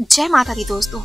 जय माता दी दोस्तों।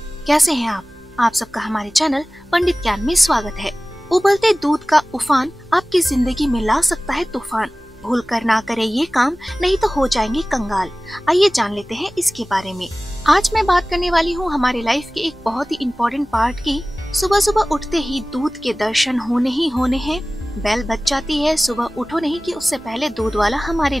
कैसे हैं आप? आप सबका हमारे चैनल पंडित ज्ञान में स्वागत है। उबलते दूध का उफान आपकी ज़िंदगी में ला सकता है तूफ़ान। भूल कर ना करे ये काम, नहीं तो हो जाएँगे कंगाल। आइए जान लेते हैं इसके बारे में। आज मैं बात करने वाली हूँ हमारे लाइफ के एक बहुत ही इम्पोर्टेंट पार्ट की। सुबह सुबह उठते ही दूध के दर्शन होने ही होने हैं। बेल बच जाती है, सुबह उठो नहीं कि उससे पहले दूध वाला हमारे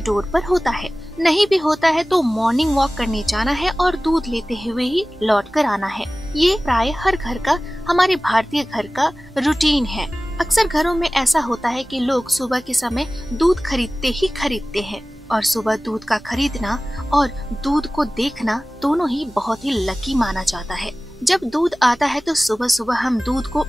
डोर पर होता है। नहीं भी होता है तो मॉर्निंग वॉक करने जाना है और दूध लेते हुए ही लौट कर आना है। ये प्राय हर घर का, हमारे भारतीय घर का रूटीन है। अक्सर घरों में ऐसा होता है कि लोग सुबह के समय दूध खरीदते ही खरीदते हैं और सुबह दूध का खरीदना और दूध को देखना दोनों ही बहुत ही लकी माना जाता है। जब दूध आता है तो सुबह सुबह हम दूध को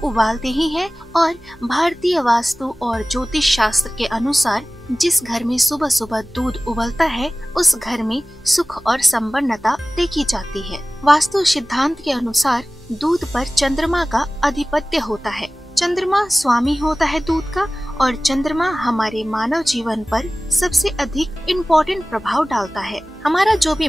उबालते ही हैं और भारतीय वास्तु और ज्योतिष शास्त्र के अनुसार जिस घर में सुबह सुबह दूध उबलता है, उस घर में सुख और संपन्नता देखी जाती है। वास्तु सिद्धांत के अनुसार दूध पर चंद्रमा का अधिपत्य होता है। चंद्रमा स्वामी होता है दूध का और चंद्रमा हमारे मानव जीवन पर सबसे अधिक इम्पोर्टेंट प्रभाव डालता है। हमारा जो भी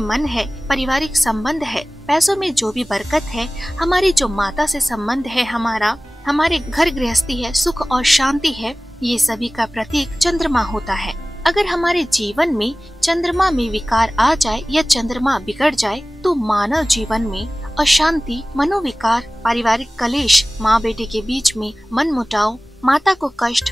मन है, पारिवारिक संबंध है पैसों में जो भी बरकत है, हमारी जो माता से संबंध है हमारा, हमारे घर गृहस्थी है, सुख और शांति है, ये सभी का प्रतीक चंद्रमा होता है। अगर हमारे जीवन में चंद्रमा में विकार आ जाए या चंद्रमा बिगड़ जाए तो मानव जीवन में अशांति, मनोविकार, पारिवारिक कलेश माँ बेटे के बीच में मन मुटाव माता को कष्ट,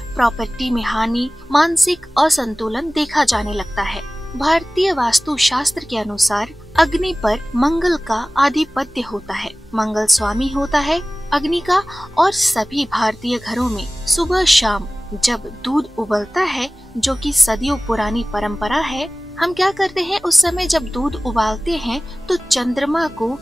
प्रॉपर्टी में हानि, मानसिक असंतुलन देखा जाने लगता है। भारतीय वास्तु शास्त्र के अनुसार, अग्नि पर मंगल का आधिपत्य होता है। मंगल स्वामी होता है अग्नि का और सभी भारतीय घरों में सुबह शाम जब दूध उबलता है, जो कि सदियों पुरानी परंपरा है, हम क्या करते हैं, उस समय जब दूध उबालते हैं तो चंद्रमा को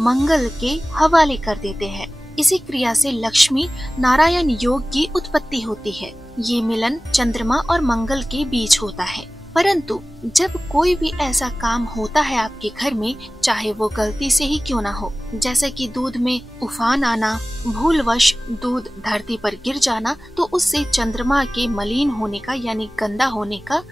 मंगल के हवाले कर देते हैं। इसी क्रिया से लक्ष्मी नारायण योग की उत्पत्ति होती है। ये मिलन चंद्रमा और मंगल के बीच होता है। परंतु जब कोई भी ऐसा काम होता है आपके घर में, चाहे वो गलती से ही क्यों ना हो, जैसे कि दूध में उफान आना, भूलवश दूध धरती पर गिर जाना तो उससे चंद्रमा के मलिन होने का यानी गंदा होने का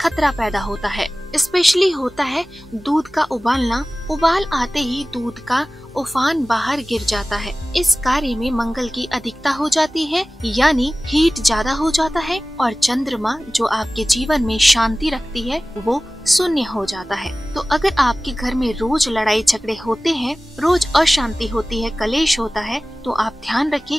खतरा पैदा होता है। स्पेशली होता है दूध का उबालना। उबाल आते ही दूध का उफान बाहर गिर जाता है। इस कार्य में मंगल की अधिकता हो जाती है, यानी हीट ज़्यादा हो जाता है, और चंद्रमा, जो आपके जीवन में शांति रखती है, वो शून्य हो जाता है। तो अगर आपके घर में रोज लड़ाई झगड़े होते हैं, रोज अशांति होती है, कलेश होता है तो आप ध्यान रखिए,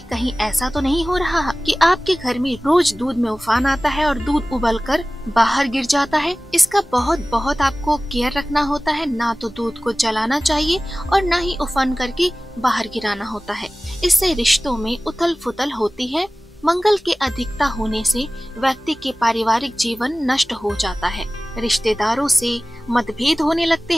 कहीं ऐसा तो नहीं हो रहा कि आपके घर में रोज दूध में उफान आता है और दूध उबल कर बाहर गिर जाता है। इसका बहुत बहुत आपको केयर रखना होता है। ना तो दूध को जलाना चाहिए और न ही उफान करके बाहर गिराना होता है। इससे रिश्तों में उथल फुथल होती है। मंगल के अधिकता होने से व्यक्ति के पारिवारिक जीवन नष्ट हो जाता है। रिश्तेदारों से मतभेद होने लगते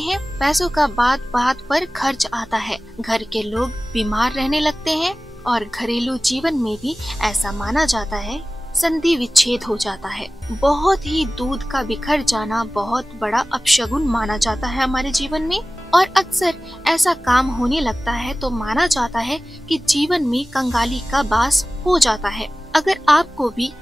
हैं। पैसों का बात बात पर खर्च आता है। घर के लोग बीमार रहने लगते हैं और घरेलू जीवन में भी ऐसा माना जाता है। संधि विच्छेद हो जाता है। बहुत ही दूध का बिखर जाना बहुत बड़ा अपशगुन माना जाता है हमारे जीवन में। और अक्सर ऐसा काम होने लगता है तो माना जाता है कि जीवन में कंगाली का बास हो जाता है। अगर आपको भी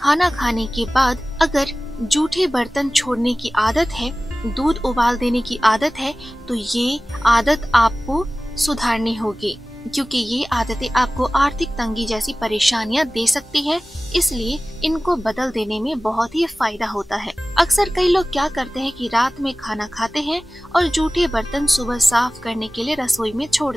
खाना खाने के बाद अगर जूठे बर्तन छोड़ने की आदत है, दूध उबाल देने की आदत है तो ये आदत आपको सुधारनी होगी। क्योंकि ये आदतें आपको आर्थिक तंगी जैसी परेशानियाँ दे सकती है, इसलिए इनको बदल देने में बहुत ही फ़ायदा होता है। अक्सर कई लोग क्या करते हैं कि रात में खाना खाते हैं और जूठे बर्तन सुबह साफ़ करने के लिए रसोई में छोड़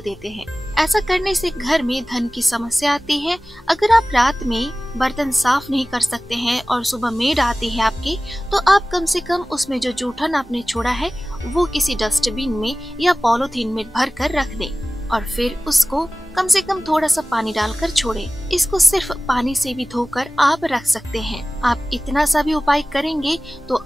देते हैं। ऐसा करने से घर में धन की समस्या आती है। अगर आप रात में बर्तन साफ़ नहीं कर सकते हैं और सुबह मेड आती है आपकी तो आप कम से कम उसमें जो जूठन आपने छोड़ा है, वो किसी डस्टबिन में या पॉलोथीन में भर कर रख दें। और फिर उसको कम से कम थोड़ा सा पानी डालकर छोड़े। इसको सिर्फ़ पानी से भी धोकर आप रख सकते हैं। आप इतना सा भी उपाय करेंगे तो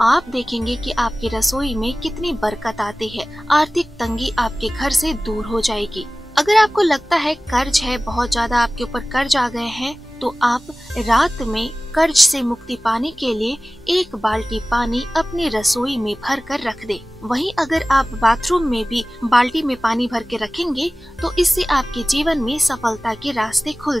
आप देखेंगे कि आपकी रसोई में कितनी बरकत आती है। आर्थिक तंगी आपके घर से दूर हो जाएगी। अगर आपको लगता है कर्ज है, बहुत ज़्यादा आपके ऊपर कर्ज आ गए हैं तो आप रात में कर्ज से मुक्ति पाने के लिए एक बाल्टी पानी अपनी रसोई में भर कर रख दे। वहीं अगर आप बाथरूम में भी बाल्टी में पानी भर के रखेंगे तो इससे आपके जीवन में सफलता के रास्ते खुल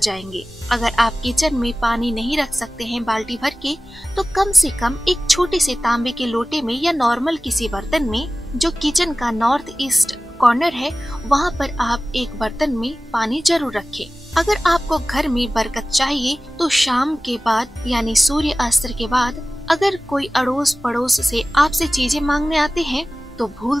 जाएँगे अगर आप किचन में पानी नहीं रख सकते हैं बाल्टी भर के तो कम से कम एक छोटे से तांबे के लोटे में या नॉर्मल किसी बर्तन में, जो किचन का नॉर्थ ईस्ट कॉर्नर है, वहाँ पर आप एक बर्तन में पानी ज़रूर रखें। अगर आपको घर में बरकत चाहिए तो शाम के बाद, यानी सूर्य अस्त्र के बाद अगर कोई अड़ोस पड़ोस से आपसे चीज़ें मांगने आते हैं तो भूल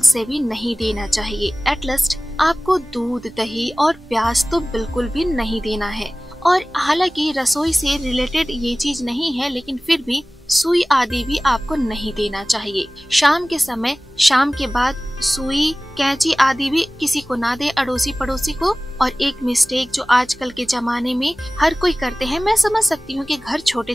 से भी नहीं देना चाहिए। एटलीस्ट आपको दूध, दही और प्याज तो बिल्कुल भी नहीं देना है। और हालाँकि रसोई से रिलेटेड ये चीज़ नहीं है, लेकिन फिर भी सुई आदि भी आपको नहीं देना चाहिए। शाम के समय, शाम के बाद सुई, कैंची आदि भी किसी को ना दे अड़ोसी पड़ोसी को। और एक मिस्टेक जो आजकल के जमाने में हर कोई करते हैं, मैं समझ सकती हूँ कि घर छोटे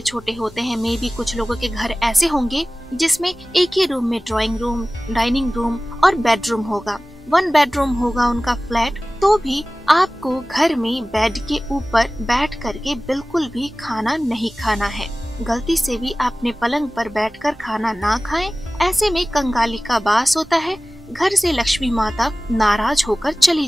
छोटे होते हैं। मे भी कुछ लोगों के घर ऐसे होंगे जिसमें एक ही रूम में ड्राइंग रूम डाइनिंग रूम और बेडरूम होगा। वन बेडरूम होगा उनका फ्लैट तो भी आपको घर में बेड के ऊपर बैठ करके बिल्कुल भी खाना नहीं खाना है। गलती से भी आपने पलंग पर बैठकर खाना ना खाएँ, ऐसे में कंगाली का बास होता है। घर से लक्ष्मी माता नाराज़ होकर चली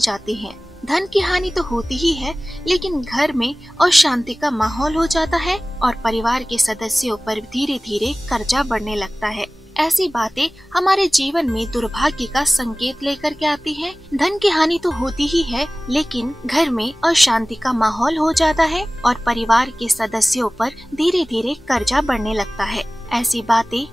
जाती हैं। धन की हानि तो होती ही है, लेकिन घर में अशांति का माहौल हो जाता है और परिवार के सदस्यों पर धीरे धीरे कर्जा बढ़ने लगता है। ऐसी बातें हमारे जीवन में दुर्भाग्य का संकेत लेकर के आती है। धन की हानि तो होती ही है, लेकिन घर में अशांति का माहौल हो जाता है और परिवार के सदस्यों पर धीरे धीरे कर्जा बढ़ने लगता है। ऐसी बातें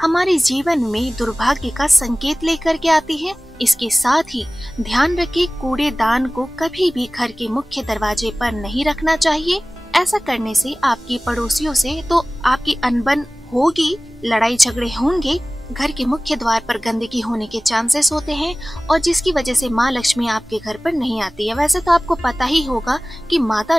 हमारे जीवन में दुर्भाग्य का संकेत लेकर के आती है। इसके साथ ही ध्यान रखे कूड़ेदान को कभी भी घर के मुख्य दरवाजे पर नहीं रखना चाहिए। ऐसा करने से आपके पड़ोसियों से तो आपकी अनबन होगी, लड़ाई झगड़े होंगे, घर के मुख्य द्वार पर गंदगी होने के चांसेस होते हैं और जिसकी वजह से माँ लक्ष्मी आपके घर पर नहीं आती है। वैसे तो आपको पता ही होगा कि माता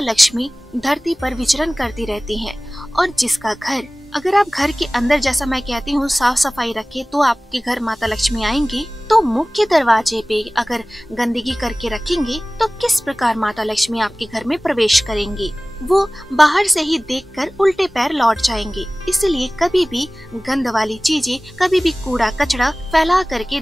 लक्ष्मी धरती पर विचरण करती रहती हैं और जिसका घर अगर आप घर के अंदर, जैसा मैं कहती हूँ साफ़ सफ़ाई रखे तो आपके घर माता लक्ष्मी आएँगी। तो मुख्य दरवाजे पे अगर गंदगी करके रखेंगे तो किस प्रकार माता लक्ष्मी आपके घर में प्रवेश करेंगी? वो बाहर से ही देखकर उल्टे पैर लौट जाएँगे। इसलिए कभी भी गंद वाली चीज़ें, कभी भी कूड़ा कचरा फैला करके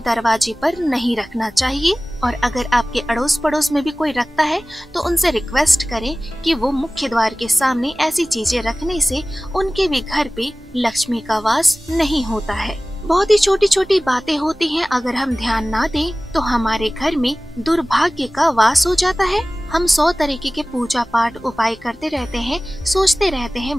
दरवाजे पर नहीं रखना चाहिए। और अगर आपके अड़ोस पड़ोस में भी कोई रखता है तो उनसे रिक्वेस्ट करें कि वो मुख्य द्वार के सामने ऐसी चीज़ें रखने से उनके भी घर पे लक्ष्मी का वास नहीं होता है। बहुत ही छोटी छोटी बातें होती हैं, अगर हम ध्यान ना दें तो हमारे घर में दुर्भाग्य का वास हो जाता है। हम सौ तरीके के पूजा पाठ उपाय करते रहते हैं, सोचते रहते हैं,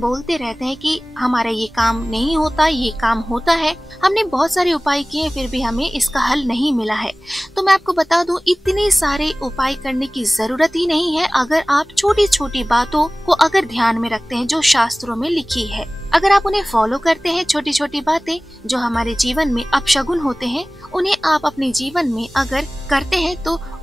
बोलते रहते हैं कि हमारा ये काम नहीं होता, ये काम होता है। हमने बहुत सारे उपाय किए फिर भी हमें इसका हल नहीं मिला है। तो मैं आपको बता दूँ, इतने सारे उपाय करने की ज़रूरत ही नहीं है, अगर आप छोटी छोटी बातों को अगर ध्यान में रखते हैं, जो शास्त्रों में लिखी है। अगर आप उन्हें फॉलो करते हैं छोटी छोटी बातें, जो हमारे जीवन में अपशगुन होते हैं, उन्हें आप अपने जीवन में अगर करते हैं तो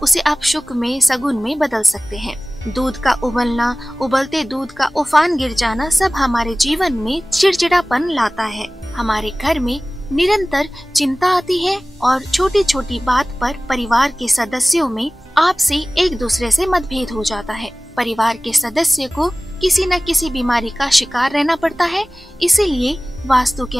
उसे आप शुक में, सगुन में बदल सकते हैं। दूध का उबलना, उबलते दूध का उफान गिर जाना सब हमारे जीवन में चिड़चिड़ापन लाता है। हमारे घर में निरंतर चिंता आती है और छोटी छोटी बात पर परिवार के सदस्यों में आपसे एक दूसरे से मतभेद हो जाता है। परिवार के सदस्य को किसी न किसी बीमारी का शिकार रहना पड़ता है। इसीलिए वास्तु के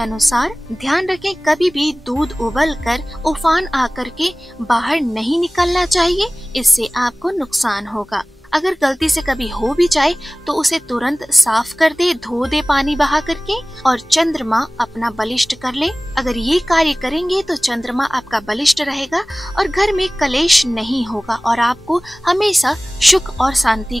अनुसार ध्यान रखें, कभी भी दूध उबल कर उफान आकर के बाहर नहीं निकलना चाहिए, इससे आपको नुकसान होगा। अगर गलती से कभी हो भी जाए तो उसे तुरंत साफ़ कर दे, धो दे पानी बहा करके और चंद्रमा अपना बलिष्ठ कर ले। अगर ये कार्य करेंगे तो चंद्रमा आपका बलिष्ठ रहेगा और घर में कलेश नहीं होगा और आपको हमेशा सुख और शांति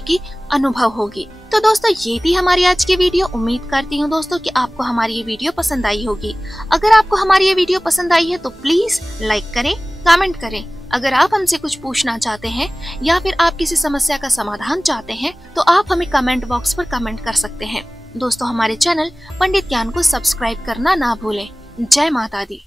की अनुभव होगी। तो दोस्तों, ये थी हमारी आज की वीडियो। उम्मीद करती हूँ दोस्तों कि आपको हमारी ये वीडियो पसंद आई होगी। अगर आपको हमारी ये वीडियो पसंद आई है तो प्लीज़ लाइक करें, कमेंट करें। अगर आप हमसे कुछ पूछना चाहते हैं या फिर आप किसी समस्या का समाधान चाहते हैं तो आप हमें कमेंट बॉक्स पर कमेंट कर सकते हैं। दोस्तों, हमारे चैनल पंडित ज्ञान को सब्सक्राइब करना ना भूलें। जय माता दी।